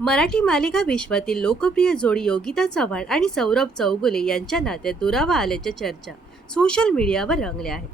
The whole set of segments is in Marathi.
मराठी मालिका विश्वातील लोकप्रिय जोडी योगिता चव्हाण आणि सौरभ चौगुले यांच्या नात्यात दुरावा आल्याच्या चर्चा सोशल मीडियावर रंगल्या आहेत.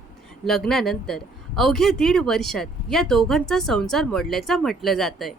लग्नानंतर अवघ्या दीड वर्षात या दोघांचा संसार मोडल्याचं म्हटलं जात आहे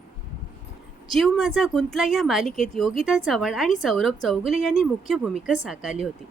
जीव माझा गुंतला या मालिकेत योगिता चव्हाण आणि सौरभ चौगुले यांनी मुख्य भूमिका साकारली होती.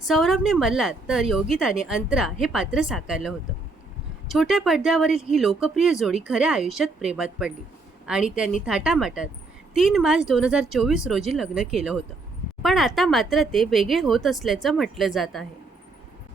सौरभने मल्हार तर योगिताने अंतरा हे पात्र साकारलं होतं. छोट्या पडद्यावरील ही लोकप्रिय जोडी खऱ्या आयुष्यात प्रेमात पडली आणि त्यांनी थाटामाटात तीन मार्च दोन हजार चोवीस रोजी लग्न केलं होतं. पण आता मात्र ते वेगळे होत असल्याचं म्हटलं जात आहे.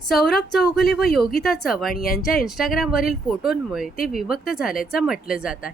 सौरभ चौगुले व योगिता चव्हाण यांच्या इंस्टाग्रामवरील फोटोंमुळे ते विभक्त झाल्याचं म्हटलं जात आहे.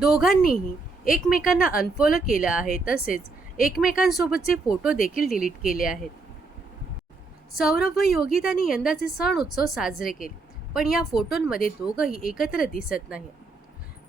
दोघांनीही एकमेकांना अनफॉलो केलं आहे तसेच एकमेकांसोबतचे फोटो देखील डिलीट केले आहेत. सौरभ व योगिताने यंदाचे सण उत्सव साजरे केले पण या फोटोंमध्ये दोघंही एकत्र दिसत नाही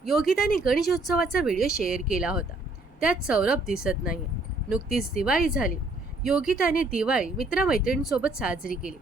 योगिताने गणेशोत्सवाचा व्हिडिओ शेअर केला होता. त्यात सौरभ दिसत नाही. नुकतीच दिवाळी झाली. योगिताने दिवाळी मित्रमैत्रिणींसोबत साजरी केली.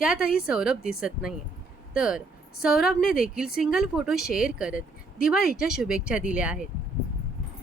त्यातही सौरभ दिसत नाही. तर सौरभने देखील सिंगल फोटो शेअर करत दिवाळीच्या शुभेच्छा दिल्या आहेत.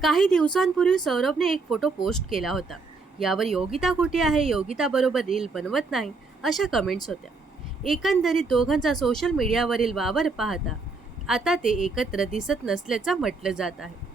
काही दिवसांपूर्वी सौरभने एक फोटो पोस्ट केला होता. यावर योगिता कुठे आहे? योगिता बरोबर रील बनवत नाही अशा कमेंट्स होत्या. एकंदरीत दोघांचा सोशल मीडियावरील वावर पाहता आता ते एकत्र दिसत नसल्याचं म्हटलं जात आहे.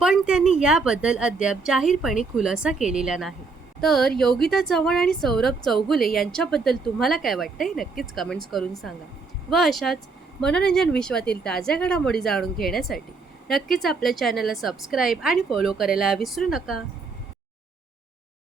पण त्यांनी याबद्दल अद्याप जाहीरपणे खुलासा केलेला नाही. तर योगिता चव्हाण आणि सौरभ चौगुले यांच्याबद्दल तुम्हाला काय वाटतंय? नक्कीच कमेंट्स करून सांगा. व अशाच मनोरंजन विश्वातील ताज्या घडामोडी जाणून घेण्यासाठी नक्कीच आपल्या चॅनलला सबस्क्राईब आणि फॉलो करायला विसरू नका.